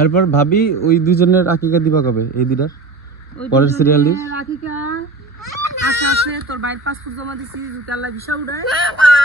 এরপর ভাবি ওই দুজনের আকিকা দিবা কবে? এই দুটার পরের serial দিস? রাধিকা আশা আছে তোর বাইরের পাসপোর্ট জমা দিছি যদি আল্লাহ ভিসা উড়ায়।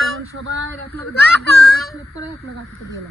তখন সবাই এক লগে দাওয়াত দিয়ে আমরা করে এক লগে আকিকা দিয়ে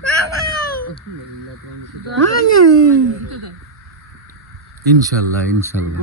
ইনশাল্লাহ ইনশাল্লাহ।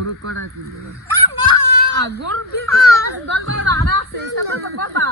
আগর বিজনেস দরকার আর আছে তারপর তো কথা?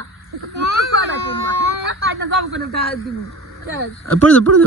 করা কিনবা? একটা জব করে দাওয়াত দিব পড়ে পড়ে?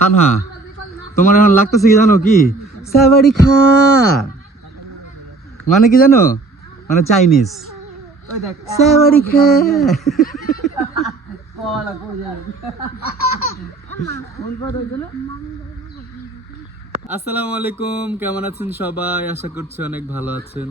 তানহা, তোমার এখন লাগতেছে কি জানো কি? সাবাড়ি খা। মানে কি জানো? মানে চাইনিজ। সাবাড়ি খা। আসসালামু আলাইকুম, কেমন আছেন সবাই? আশা করছি অনেক ভালো আছেন।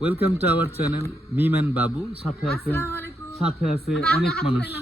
Welcome to our channel Mim and Babu সাথে আছেন সাথে আছে অনেক মানুষ।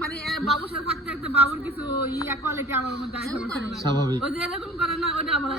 মানে বাবুর সাথে থাকতে থাকতে বাবুর কিছু ইয়া কোয়ালিটি আমার মধ্যে আসে স্বাভাবিক। ওই যে এরকম করে না ওটা আমার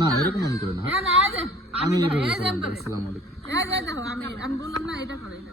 না এরকম আমি করি না। না এই যে আমি আমি এইভাবে এই যে সালাম আমি দিই, করে। আসসালামু আলাইকুম। এই যে দেখো আমি আমি বললাম না এটা করে এটা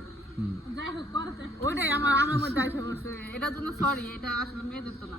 যাই হোক করতে। ওইটাই আমার আমার মধ্যে আসে বলছে। এটার জন্য সরি এটা আসলে মেয়েদের তো না।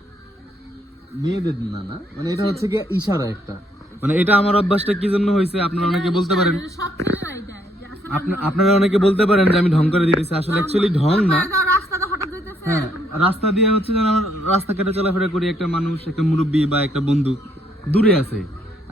মেয়েদের না না? মানে এটা হচ্ছে কি ইশারা একটা। মানে এটা আমার অভ্যাসটা কি জন্য হয়েছে? আপনারা অনেকে বলতে পারেন। আপনারা অনেকে বলতে পারেন যে আমি ঢং করে দিতেছি। আসলে অ্যাকচুয়ালি ঢং না। যেতেছে হ্যাঁ রাস্তা দিয়ে হচ্ছে যেন আমার রাস্তা কেটে চলাফেরা করি একটা মানুষ একটা মুরব্বী বা একটা বন্ধু দূরে আছে।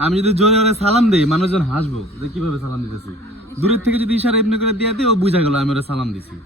আমি যদি জোরে জোরে সালাম দেই মানুষজন হাসবো যে কীভাবে সালাম দিতেছি। দূরের থেকে যদি ইশারা এমনি করে দিয়ে দিই ও বুঝা গেল আমি ওরা সালাম দিছি।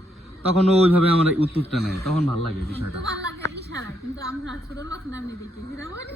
তখন ও ওইভাবে আমার উত্তরটা নেয়। তখন ভালো লাগে বিষয়টা ভালো লাগে ইশারা কিন্তু আমরা ছোট লোক নামনি দেখি যেটা বলি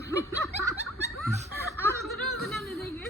আমরা ছোট লোক নামনি দেখি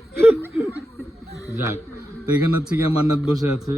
যাক তো এখানে হচ্ছে গিয়ে মান্নাত বসে আছে।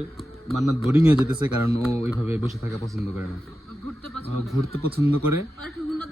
মান্নাত বোরিং হয়ে যেতেছে কারণ ও ওইভাবে বসে থাকা পছন্দ করে না। ঘুরতে পছন্দ করে।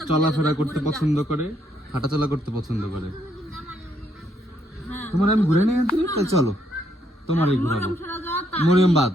চলাফেরা করতে পছন্দ করে হাঁটাচলা করতে পছন্দ করে। হ্যাঁ। তোমার আমি ঘুরে নিয়ে আনতে তাই চলো। তোমারই ঘুরাবো সেটা মরিয়ম বাদ।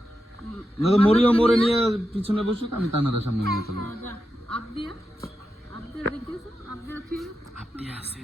না তো মরিয়ম মরে নিয়ে পিছনে বসুক আমি তানারা সামনে নিয়ে চলো। যা। আপ দিয়ে আপ দিয়ে দেখিয়েছো আপ দিয়ে ঠিক আপনি আছে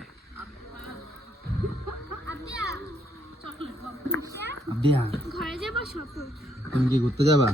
চকলেট ঘরে যাব শপিং তুমি কি ঘুরতে যাবা?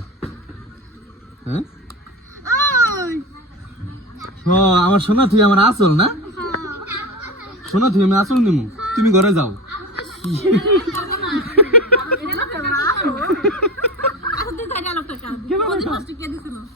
হ্যাঁ? ও আমার সোনা তুই আমার আসল না? সোনা তুই আমি আসল নিমু। তুমি ঘরে যাও।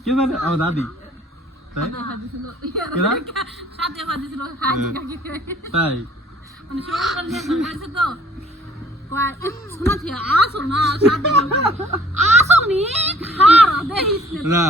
কে জানে? আমার দাদি। তাই। তাই না,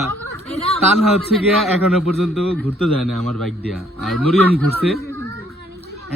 তানহা হচ্ছে গিয়া এখনও পর্যন্ত ঘুরতে যায় না আমার বাইক দিয়া। আর মরিয়ম ঘুরছে।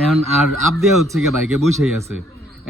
এখন আর আবদিয়া হচ্ছে গিয়া বাইকে বসেই আছে।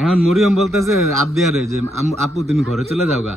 এখন মরিয়ম বলতেছে, আবদিয়া রে, যে আপু, তুমি ঘরে চলে যাও গা।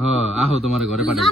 হ, আহো, তোমার ঘরে পাঠাই।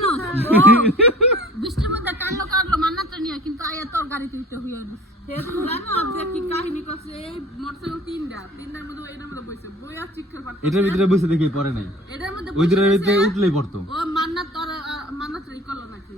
কিন্তু আয়া তোর গাড়িতে উঠতে হইয়া সেরকম জানো আপনি কি কাহিনী করছে এই মোটরসাইকেল তিনটা। তিনটার মধ্যে এটার মধ্যে বসে বইয়া চিৎকার পাচ্ছে এটার ভিতরে বসে দেখি পরে নাই। এটার মধ্যে ওই দিনের ভিতরে উঠলেই পড়তো ও মান্নাত তোর মান্নাত ই করল নাকি?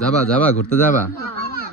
যাবা যাবা ঘুরতে যাবা।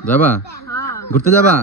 যাবা। হ্যাঁ। ঘুরতে যাবা?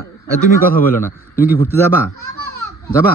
তুমি কথা বলো না। তুমি কি ঘুরতে যাবা? যাবা?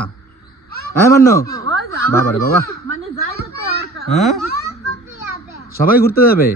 হ্যাঁ মান্য বাবা রে বাবা। মানে কা- হ্যাঁ? সবাই ঘুরতে যাবে?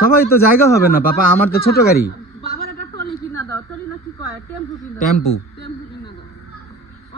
সবাই তো জায়গা হবে না বাবা আমার তো ছোট গাড়ি। বাবার একটা টলি কিনা দাও টলি না কি কয়? টেম্পু কিনা টেম্পু। টেম্পু কিনা দাও।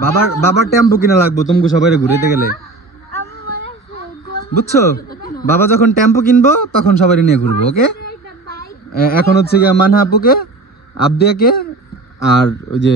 বাবার বাবার টেম্পু কিনা লাগবো তুমি সবাই ঘুরেতে গেলে। বুঝছ? বাবা যখন টেম্পু কিনবো তখন সবাই নিয়ে ঘুরবো ওকে? এখন হচ্ছে গিয়ে মানহা আপুকে আবদিয়াকে আর ওই যে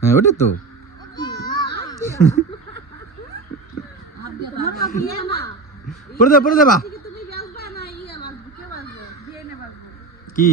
হ্যাঁ ওটাই তো। পড়ে দেবা পড়ে দেবা কি তুমি বাসবা না ইয়ে বাসবো কে বাসবো বিয়ে বাসবো কি?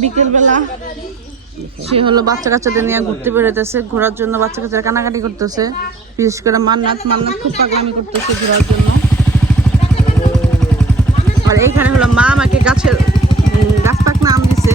বিকেলবেলা সে হলো বাচ্চা কাচ্চাদের নিয়ে ঘুরতে বেরোতেছে ঘোরার জন্য বাচ্চা কাচ্চারা কানাকাটি করতেছে। বিশেষ করে মান্নাত মান্নাত খুব পাগলামি করতেছে ঘোরার জন্য। আর এইখানে হলো মা আমাকে গাছের উম, গাছ পাক নাম দিছে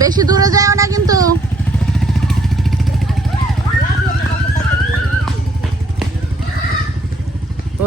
বেশি দূরে যাও না কিন্তু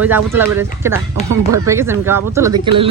ওই যে আবুতলা বেড়ে কেনা ভয় পেয়ে গেছে আবুতলা দেখে লেলি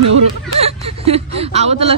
আবু তালা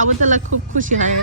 আবু তালা খুব খুশি হয়।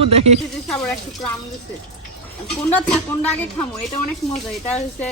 উদয় সবার একটু আম দিছে কোনটা থাক কোনটা আগে খামো এটা অনেক মজা। এটা হচ্ছে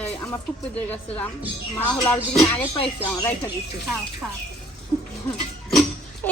এই, আমার ফুপিদের আম। মা হলো আর দিন আগে পাইছে আমার রাইখা দিচ্ছে খাও খাও।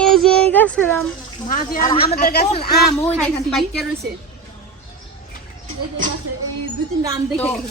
এই যে এই গাছের আম। আমাদের গাছের আম ওই দেখেন পাইকে রয়েছে।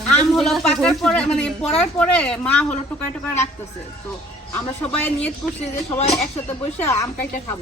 আম হলো পাকার পরে মানে পড়ার পরে মা হলো টোকায় টোকায় রাখতেছে। তো আমরা সবাই নিয়ত করছি যে সবাই একসাথে বসে আম কাইটা খাব।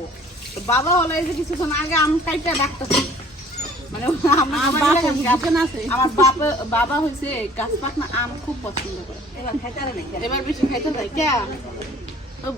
তো বাবা হলো এই যে কিছুক্ষণ আগে আম কাইটা রাখতেছে। মানে আমার বাবা বাবা বাবা হয়েছে গাছ পাকনা আম খুব পছন্দ করে। এবার বেশি খাইতে কে?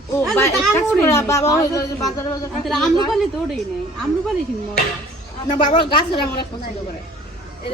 ও- বাবা বাজারে বাজারে আমরুপালি তো ওটাই নেই। আমরুপালি মজা না বাবা গাছের আম পছন্দ করে।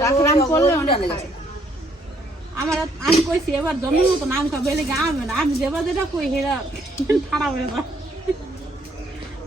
গাছের করলে অনেক আমার আমি কইছি এবার জন্মের মতো নাম খাবে আনবে না। আমি যেটা কই হেরা খারাপ হয়ে যায়।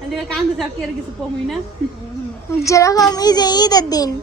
এদিকে কান্দে থাকি কি আর কিছু কমই না। যেরকম এই যে ঈদের দিন।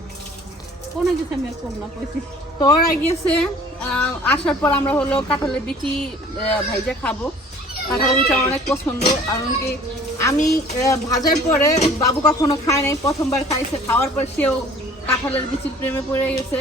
কোনো কিছু আমি আর কম না কইছি। তো ওরা গিয়েছে আহ, আসার পর আমরা হলো কাঁঠালের বিচি আহ, ভাইজা খাব। কাঁঠাল বিচি আমার অনেক পছন্দ। এমনকি আমি ভাজার পরে বাবু কখনো খায় নাই প্রথমবার খাইছে খাওয়ার পর সেও কাঁঠালের বিচির প্রেমে পড়ে গেছে।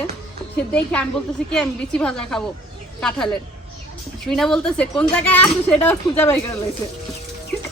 সে দেখে আমি বলতেছি কি আমি বিচি ভাজা খাব কাঁঠালের? সুইনা বলতেছে কোন জায়গায় আছে? সেটা খুঁজে বের করে লইছে।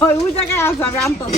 কই ওই জায়গায় আছে? আমি আনতাম।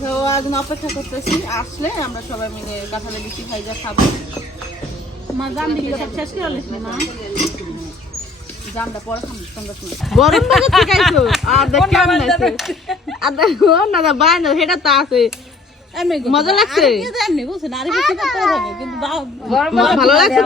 তো আজ অপেক্ষা করতেছি আসলে আমরা সবাই মিলে কাঁঠালের বিচি ভাইজা খাব। মা জাম দিকে শেষ করে লিস মা। গরম আর দেখ কেমন আছে আর দেখো না না বাই না সেটা তো আছে। মজা লাগছে? ভালো লাগছে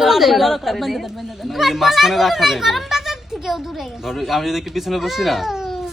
মাঝখানে রাখা যায় গরম বাজার থেকেও দূরে গেছে। ধরো আমি যদি একটু পিছনে বসি না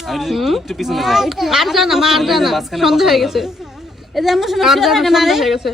আমি যদি একটু পিছনে যাই। আর জানা মা আর জানা সন্ধ্যা হয়ে গেছে। এই যে জানা সন্ধ্যা হয়ে গেছে।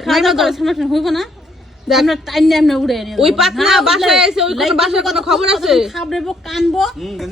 আমরা টাইম টাইম না উড়ে ওই পাকনা বাসায় আছে ওই কোন বাসায় কোনো খবর আছে? খাবড়েবো কানবো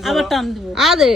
আবার টান দিব। আরে।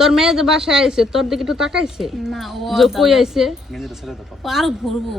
তোর মেয়ে যে বাসায় আইছে তোর দিকে একটু তাকাইছে? না ও যে কই আইছে? গেঞ্জিটা ছেড়ে দাও আর ঘুরবো।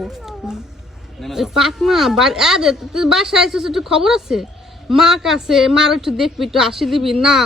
নেমে ওই আরে তুই বাসায় আইছিস একটু খবর আছে? মা কাছে মার একটু দেখবি একটু আসি দিবি না।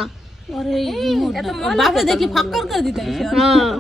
বাপে দেখি ফাক্কর করে দিতে হ্যাঁ।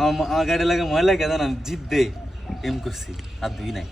আমার গাড়ি লাগে ময়লা কে জানাম জিপ দে এম করছি। আর দুই নাই।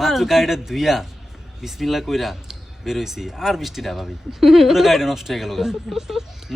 মাত্র গাড়িটা ধুইয়া বিসমিল্লা কইরা বেরোইছি। আর বৃষ্টিটা ভাবি। পুরো গাড়িটা নষ্ট হয়ে গেল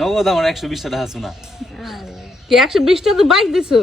নগদ আমার একশো বিশটা টাকা শোনা কি একশো বিশটা তো বাইক দিছো?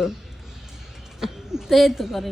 এই তো করে।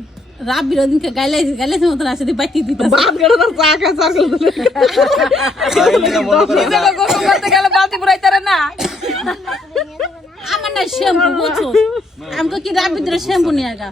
রাব বিরোধীকে গাইলাইছে গাইলাইছে মতন আসে দিয়ে বাইক দিতে বাদ করে তো চা খা চা করে করতে গেলে বালতি পুরাইতারে না। আমার না শ্যাম্পু বুঝছ আমি তো কি রাব ভিতরে শ্যাম্পু নিয়ে আগা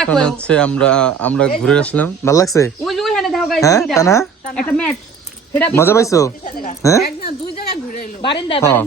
এখন হচ্ছে আমরা আমরা ঘুরে আসলাম। ভালো লাগছে? ওই যে ওইখানে দাও গাইস হ্যাঁ তা না মজা পাইছো? হ্যাঁ? হ্যাঁ।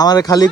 আমার খালি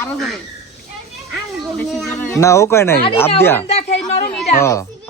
আরও ধরে না ও কয় নাই আবদিয়া।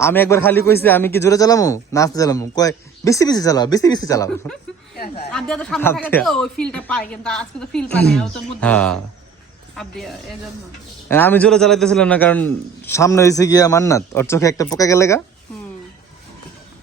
আমি একবার খালি কইছি আমি কি জোরে চালামু? না আস্তে চালামু? কয় বেশি বেশি চালাও বেশি বেশি চালাও। আবদিয়া তো সামনে থাকে তো ওই ফিলটা পায় কিন্তু আজকে তো ফিল পায় না ও তো আমি জোরে চালাইতেছিলাম না কারণ সামনে হয়েছে গিয়া মান্নাত। ওর চোখে একটা পোকা গেলে গা।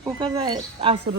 পোকা যায় আসর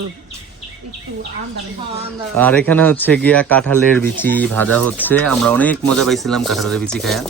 আর এখানে হচ্ছে গিয়া কাঁঠালের বিচি ভাজা হচ্ছে। আমরা অনেক মজা পাইছিলাম কাঁঠালের বিচি খায়া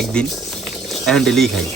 একদিন। এখন ডেলি খাই।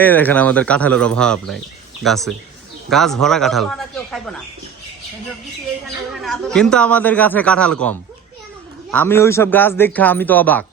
এই দেখেন আমাদের কাঁঠালের অভাব নাই গাছে। গাছ ভরা কাঁঠাল। কিন্তু আমাদের গাছে কাঁঠাল কম। আমি ওই সব গাছ দেখা, আমি তো অবাক।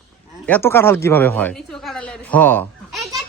এত কাঁঠাল কীভাবে হয়? হ।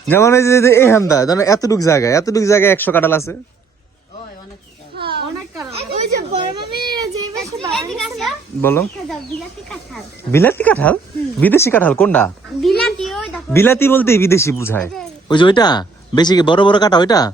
যেমন এই যে- এখানটা যেন এতটুক জায়গায় এতটুক জায়গায় একশো কাঁঠাল আছে। বলো। বিলাতি কাঁঠাল? বিদেশি কাঁঠাল, কোনটা? বিলাতি বিলাতি বিদেশি বুঝায়। ওই যে ওইটা? বেশি বড় বড় কাটা ওইটা?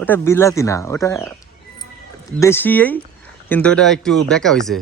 ওটা বিলাতি না, ওটা দেশি এই কিন্তু এটা একটু বেকা হয়েছে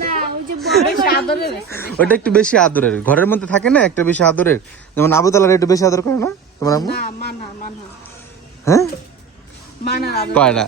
না ওই যে বড় আদরের ওটা একটু বেশি আদরের। ঘরের মধ্যে থাকে না একটা বেশি আদরের। যেমন আবু তালার একটু বেশি আদর করে না তোমার আম্মু? না মানা মানা হ্যাঁ? মানা আদর পায় না।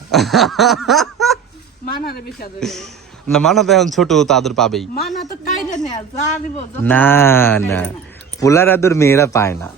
মানারে বেশি আদর করে। না মানা তো এখন ছোট তো আদর পাবেই। মানা না না। পোলার আদর মেয়েরা পায় না।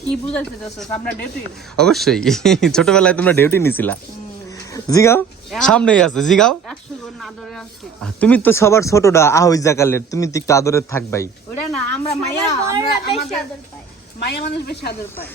কি বুঝাইতে যাচ্ছ আমরা ডেটে অবশ্যই। ছোটবেলায় তোমরা ডিউটি নিছিলা। জিগাও সামনেই আছে জিগাও। তুমি তো সবার ছোটটা আহই জাকালের তুমি তো একটু আদরে থাকবাই। ওটা না আমরা মায়া আমরা আমাদের মায়া মানুষ বেশি আদর পায়।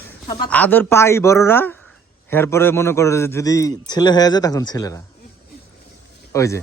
আদর পাই বড়রা এরপরে মনে করো যে যদি ছেলে হয়ে যায় তখন ছেলেরা। ওই যে।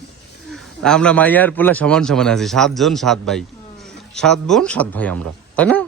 আমরা মাইয়ার পোলা সমান সমান আছি সাতজন সাত ভাই। সাত বোন, সাত ভাই আমরা, তাই না?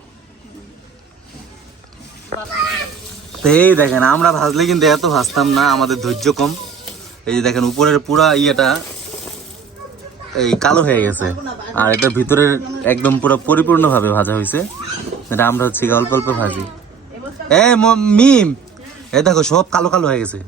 এই দেখেন, আমরা ভাজলে কিন্তু এত ভাজতাম না, আমাদের ধৈর্য কম। এই যে দেখেন, উপরের পুরা ইয়েটা এই কালো হয়ে গেছে, আর এটা ভিতরের একদম পুরো পরিপূর্ণভাবে ভাজা হয়েছে। এটা আমরা হচ্ছে অল্প অল্প ভাজি। এ মিম! এ দেখো, সব কালো কালো হয়ে গেছে।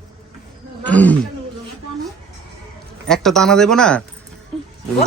একটা দানা দেবো না?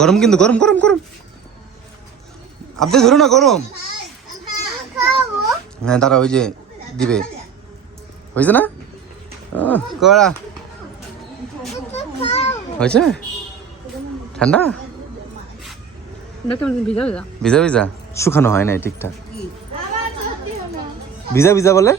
গরম কিন্তু গরম গরম গরম। আপনি ধরো না গরম। হ্যাঁ দাঁড়া ওই যে দিবে। হয়েছে না? কড়া। হয়েছে? ঠান্ডা? ভিজা ভিজা? শুকানো হয় না ঠিকঠাক। ভিজা ভিজা বলে?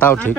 তাও ঠিক।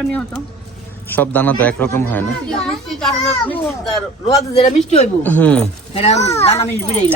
সব দানা তো একরকম হয় না।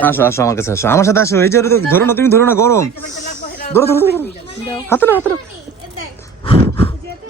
আসো আসো আমার কাছে আসো। আমার সাথে আসো এই যে ধরো না তুমি ধরো না গরম। ধরো ধরো হাতে না হাতে না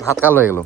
হাত কালো হয়ে গেল।